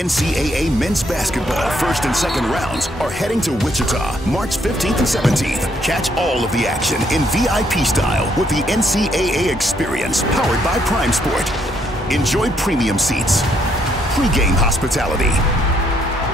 NCAA men's basketball first and second rounds are heading to Wichita March 15th and 17th. Catch all of the action in VIP style with the NCAA experience powered by PrimeSport. Enjoy premium seats, pregame hospitality,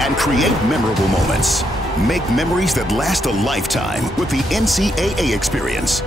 and create memorable moments. Make memories that last a lifetime with the NCAA experience.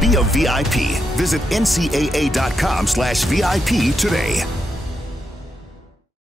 Be a VIP. Visit ncaa.com slash VIP today.